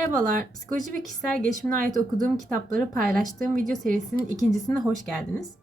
Merhabalar, psikoloji ve kişisel gelişimine ait okuduğum kitapları paylaştığım video serisinin ikincisine hoş geldiniz.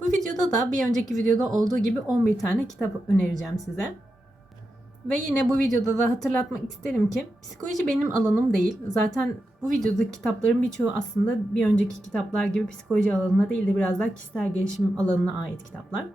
Bu videoda da bir önceki videoda olduğu gibi 11 tane kitap önereceğim size. Ve yine bu videoda da hatırlatmak isterim ki psikoloji benim alanım değil. Zaten bu videodaki kitapların birçoğu aslında bir önceki kitaplar gibi psikoloji alanına değil de biraz daha kişisel gelişim alanına ait kitaplar.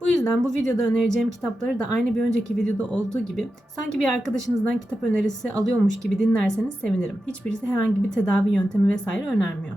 Bu yüzden bu videoda önereceğim kitapları da aynı bir önceki videoda olduğu gibi sanki bir arkadaşınızdan kitap önerisi alıyormuş gibi dinlerseniz sevinirim. Hiçbirisi herhangi bir tedavi yöntemi vesaire önermiyor.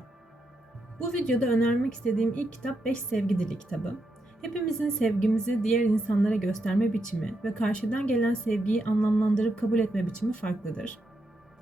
Bu videoda önermek istediğim ilk kitap 5 Sevgi Dili kitabı. Hepimizin sevgimizi diğer insanlara gösterme biçimi ve karşıdan gelen sevgiyi anlamlandırıp kabul etme biçimi farklıdır.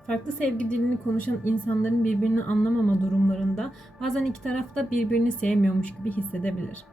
Farklı sevgi dilini konuşan insanların birbirini anlamama durumlarında bazen iki taraf da birbirini sevmiyormuş gibi hissedebilir.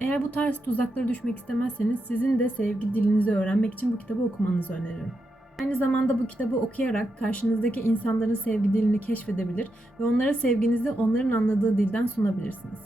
Eğer bu tarz tuzaklara düşmek istemezseniz sizin de sevgi dilinizi öğrenmek için bu kitabı okumanızı öneririm. Aynı zamanda bu kitabı okuyarak karşınızdaki insanların sevgi dilini keşfedebilir ve onlara sevginizi onların anladığı dilden sunabilirsiniz.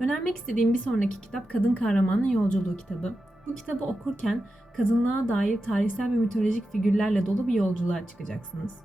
Önermek istediğim bir sonraki kitap Kadın Kahramanın Yolculuğu kitabı. Bu kitabı okurken kadınlığa dair tarihsel ve mitolojik figürlerle dolu bir yolculuğa çıkacaksınız.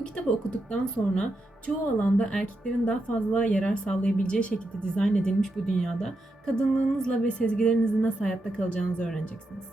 Bu kitabı okuduktan sonra çoğu alanda erkeklerin daha fazla yarar sağlayabileceği şekilde dizayn edilmiş bu dünyada kadınlığınızla ve sezgilerinizle nasıl hayatta kalacağınızı öğreneceksiniz.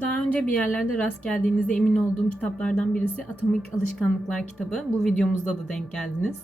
Daha önce bir yerlerde rast geldiğinizde emin olduğum kitaplardan birisi Atomik Alışkanlıklar kitabı. Bu videomuzda da denk geldiniz.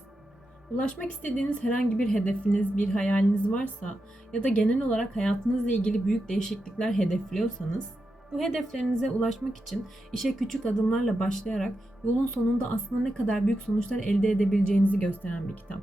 Ulaşmak istediğiniz herhangi bir hedefiniz, bir hayaliniz varsa ya da genel olarak hayatınızla ilgili büyük değişiklikler hedefliyorsanız bu hedeflerinize ulaşmak için işe küçük adımlarla başlayarak yolun sonunda aslında ne kadar büyük sonuçlar elde edebileceğinizi gösteren bir kitap.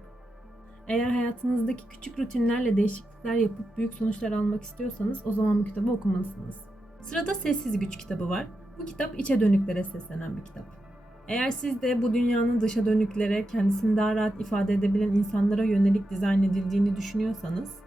Eğer hayatınızdaki küçük rutinlerle değişiklikler yapıp büyük sonuçlar almak istiyorsanız o zaman bu kitabı okumalısınız. Sırada Sessiz Güç kitabı var. Bu kitap içe dönüklere seslenen bir kitap. Eğer siz de bu dünyanın dışa dönüklere, kendisini daha rahat ifade edebilen insanlara yönelik dizayn edildiğini düşünüyorsanız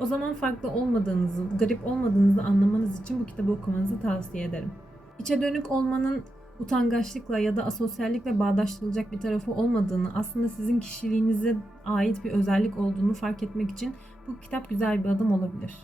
o zaman farklı olmadığınızı, garip olmadığınızı anlamanız için bu kitabı okumanızı tavsiye ederim. İçe dönük olmanın utangaçlıkla ya da asosyallikle bağdaştırılacak bir tarafı olmadığını, aslında sizin kişiliğinize ait bir özellik olduğunu fark etmek için bu kitap güzel bir adım olabilir.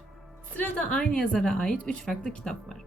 Sırada aynı yazara ait 3 farklı kitap var.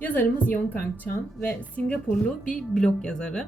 Yazarımız Yong Kang Chan ve Singapurlu bir blog yazarı.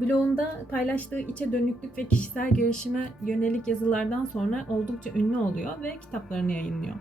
Blogunda paylaştığı içe dönüklük ve kişisel gelişime yönelik yazılardan sonra oldukça ünlü oluyor ve kitaplarını yayınlıyor.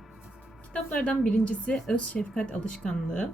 Kitaplardan birincisi Öz Şefkat Alışkanlığı.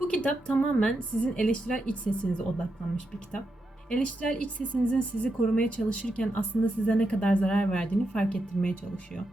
Bu kitap tamamen sizin eleştirel iç sesinize odaklanmış bir kitap. Eleştirel iç sesinizin sizi korumaya çalışırken aslında size ne kadar zarar verdiğini fark ettirmeye çalışıyor.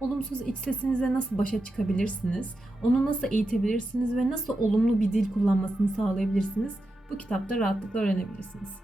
Olumsuz iç sesinize nasıl başa çıkabilirsiniz, onu nasıl eğitebilirsiniz ve nasıl olumlu bir dil kullanmasını sağlayabilirsiniz bu kitapta rahatlıkla öğrenebilirsiniz.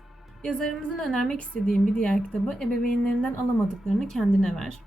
Yazarımızın önermek istediğim bir diğer kitabı ebeveynlerinden alamadıklarını kendine ver.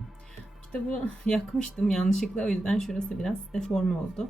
Kitabı yakmıştım yanlışlıkla o yüzden şurası biraz deforme oldu.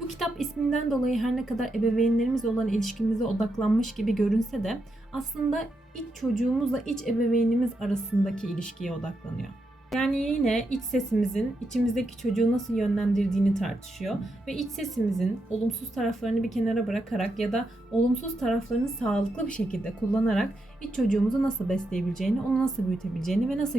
Bu kitap isminden dolayı her ne kadar ebeveynlerimiz olan ilişkimize odaklanmış gibi görünse de aslında iç çocuğumuzla iç ebeveynimiz arasındaki ilişkiye odaklanıyor. Yani yine iç sesimizin içimizdeki çocuğu nasıl yönlendirdiğini tartışıyor ve iç sesimizin olumsuz taraflarını bir kenara bırakarak ya da olumsuz taraflarını sağlıklı bir şekilde kullanarak iç çocuğumuzu nasıl besleyebileceğini, onu nasıl büyütebileceğini ve nasıl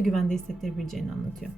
güvende hissettirebileceğini anlatıyor.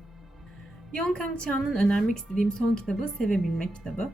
Yong Kang Chan'ın önermek istediğim son kitabı Sevebilmek kitabı.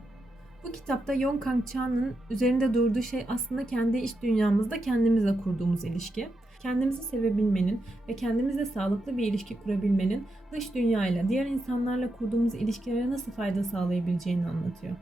Bu kitapta Yong Kang Chan'ın üzerinde durduğu şey aslında kendi iç dünyamızda kendimizle kurduğumuz ilişki kendimizi sevebilmenin ve kendimizle sağlıklı bir ilişki kurabilmenin dış dünyayla, diğer insanlarla kurduğumuz ilişkilere nasıl fayda sağlayabileceğini anlatıyor.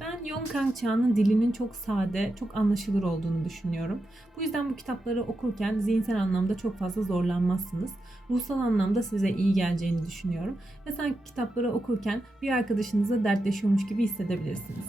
Ben Yong Kang Cha'nın dilinin çok sade, çok anlaşılır olduğunu düşünüyorum. Bu yüzden bu kitapları okurken zihinsel anlamda çok fazla zorlanmazsınız. Ruhsal anlamda size iyi geleceğini düşünüyorum. Ve sanki kitapları okurken bir arkadaşınızla dertleşiyormuş gibi hissedebilirsiniz.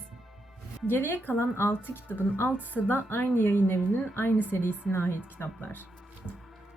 Geriye kalan 6 kitabın 6'sı da aynı yayın evinin aynı serisine ait kitaplar.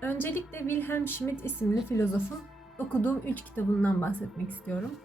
Öncelikle Wilhelm Schmidt isimli filozofun okuduğum 3 kitabından bahsetmek istiyorum.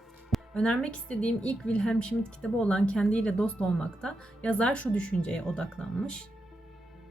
Önermek istediğim ilk Wilhelm Schmidt kitabı olan Kendiyle Dost Olmakta yazar şu düşünceye odaklanmış.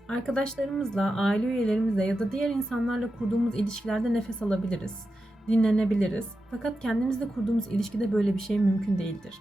Arkadaşlarımızla, aile üyelerimizle ya da diğer insanlarla kurduğumuz ilişkilerde nefes alabiliriz, dinlenebiliriz. Fakat kendimizle kurduğumuz ilişkide böyle bir şey mümkün değildir.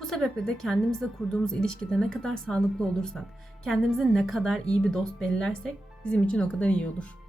Bu sebeple de kendimizle kurduğumuz ilişkide ne kadar sağlıklı olursak, kendimizi ne kadar iyi bir dost belirlersek bizim için o kadar iyi olur.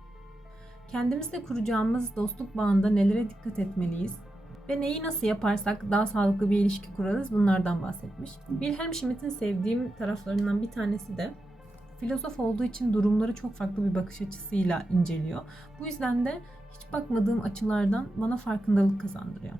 Kendimizle kuracağımız dostluk bağında nelere dikkat etmeliyiz? Ve neyi nasıl yaparsak daha sağlıklı bir ilişki kurarız bunlardan bahsetmiş. Wilhelm Schmidt'in sevdiğim taraflarından bir tanesi de filozof olduğu için durumları çok farklı bir bakış açısıyla inceliyor. Bu yüzden de hiç bakmadığım açılardan bana farkındalık kazandırıyor.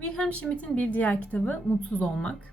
Wilhelm Schmidt'in bir diğer kitabı Mutsuz Olmak.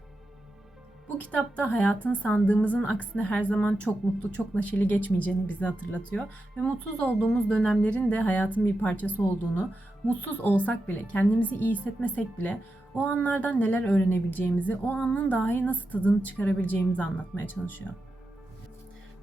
Bu kitapta hayatın sandığımızın aksine her zaman çok mutlu, çok neşeli geçmeyeceğini bize hatırlatıyor. Ve mutsuz olduğumuz dönemlerin de hayatın bir parçası olduğunu, mutsuz olsak bile, kendimizi iyi hissetmesek bile o anlardan neler öğrenebileceğimizi, o anın dahi nasıl tadını çıkarabileceğimizi anlatmaya çalışıyor.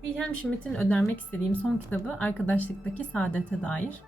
Wilhelm Schmidt'in önermek istediğim son kitabı Arkadaşlıktaki Saadete Dair.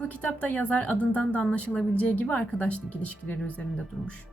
Bu kitapta yazar adından da anlaşılabileceği gibi arkadaşlık ilişkileri üzerinde durmuş.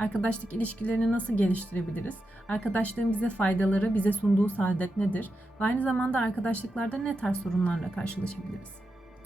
Arkadaşlık ilişkilerini nasıl geliştirebiliriz? Arkadaşlığın bize faydaları, bize sunduğu saadet nedir? Ve aynı zamanda arkadaşlıklarda ne tarz sorunlarla karşılaşabiliriz?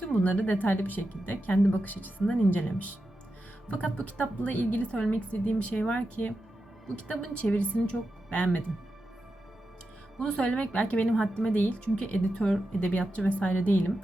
Tüm bunları detaylı bir şekilde kendi bakış açısından incelemiş. Fakat bu kitapla ilgili söylemek istediğim bir şey var ki bu kitabın çevirisini çok beğenmedim. Bunu söylemek belki benim haddime değil çünkü editör, edebiyatçı vesaire değilim.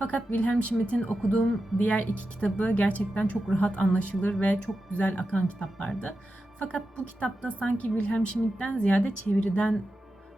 Fakat Wilhelm Schmidt'in okuduğum diğer iki kitabı gerçekten çok rahat anlaşılır ve çok güzel akan kitaplardı. Fakat bu kitapta sanki Wilhelm Schmidt'ten ziyade çeviriden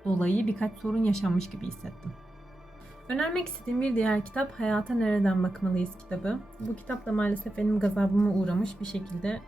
dolayı birkaç sorun yaşanmış gibi hissettim. Önermek istediğim bir diğer kitap Hayata Nereden Bakmalıyız kitabı. Bu kitap da maalesef benim gazabıma uğramış bir şekilde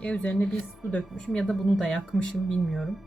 ya üzerine bir su dökmüşüm ya da bunu da yakmışım bilmiyorum.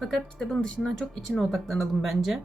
Fakat kitabın dışından çok içine odaklanalım bence.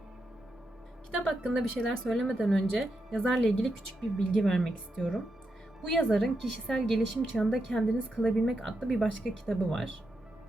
Kitap hakkında bir şeyler söylemeden önce yazarla ilgili küçük bir bilgi vermek istiyorum. Bu yazarın kişisel gelişim çağında kendiniz kalabilmek adlı bir başka kitabı var.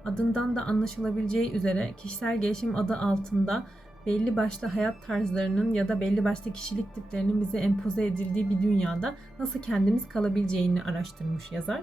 Adından da anlaşılabileceği üzere kişisel gelişim adı altında belli başlı hayat tarzlarının ya da belli başlı kişilik tiplerinin bize empoze edildiği bir dünyada nasıl kendimiz kalabileceğini araştırmış yazar.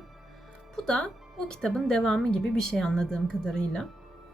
Bu da o kitabın devamı gibi bir şey anladığım kadarıyla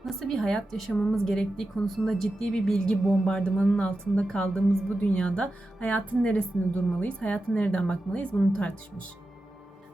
nasıl bir hayat yaşamamız gerektiği konusunda ciddi bir bilgi bombardımanının altında kaldığımız bu dünyada hayatın neresinde durmalıyız, hayatın nereden bakmalıyız bunu tartışmış.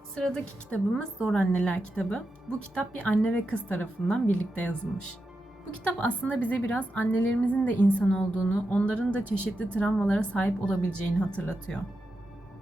Sıradaki kitabımız Zor Anneler kitabı. Bu kitap bir anne ve kız tarafından birlikte yazılmış. Bu kitap aslında bize biraz annelerimizin de insan olduğunu, onların da çeşitli travmalara sahip olabileceğini hatırlatıyor.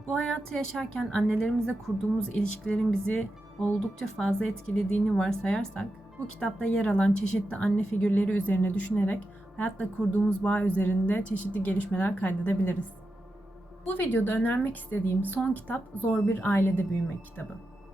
Bu hayatı yaşarken annelerimizle kurduğumuz ilişkilerin bizi oldukça fazla etkilediğini varsayarsak, bu kitapta yer alan çeşitli anne figürleri üzerine düşünerek hayatla kurduğumuz bağ üzerinde çeşitli gelişmeler kaydedebiliriz. Bu videoda önermek istediğim son kitap Zor Bir Ailede Büyümek kitabı.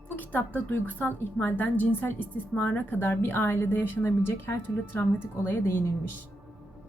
Bu kitapta duygusal ihmalden cinsel istismara kadar bir ailede yaşanabilecek her türlü travmatik olaya değinilmiş.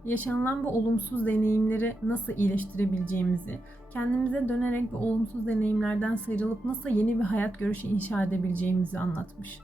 Yaşanılan bu olumsuz deneyimleri nasıl iyileştirebileceğimizi, kendimize dönerek bu olumsuz deneyimlerden sıyrılıp nasıl yeni bir hayat görüşü inşa edebileceğimizi anlatmış.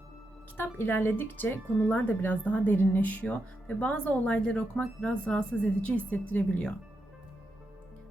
Kitap ilerledikçe konular da biraz daha derinleşiyor ve bazı olayları okumak biraz rahatsız edici hissettirebiliyor.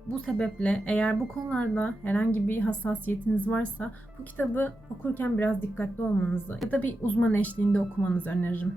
Bu sebeple eğer bu konularda herhangi bir hassasiyetiniz varsa bu kitabı okurken biraz dikkatli olmanızı ya da bir uzman eşliğinde okumanızı öneririm.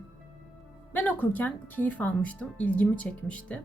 Ben okurken keyif almıştım, ilgimi çekmişti.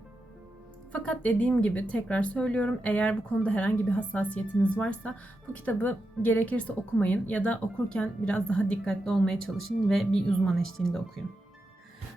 Fakat dediğim gibi tekrar söylüyorum eğer bu konuda herhangi bir hassasiyetiniz varsa bu kitabı gerekirse okumayın ya da okurken biraz daha dikkatli olmaya çalışın ve bir uzman eşliğinde okuyun.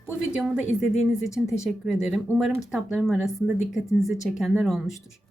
Bu videomu da izlediğiniz için teşekkür ederim. Umarım kitaplarım arasında dikkatinizi çekenler olmuştur.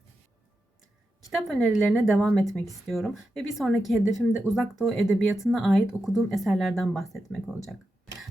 Kitap önerilerine devam etmek istiyorum ve bir sonraki hedefim de Uzak Doğu Edebiyatı'na ait okuduğum eserlerden bahsetmek olacak.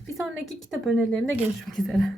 Bir sonraki kitap önerilerinde görüşmek üzere.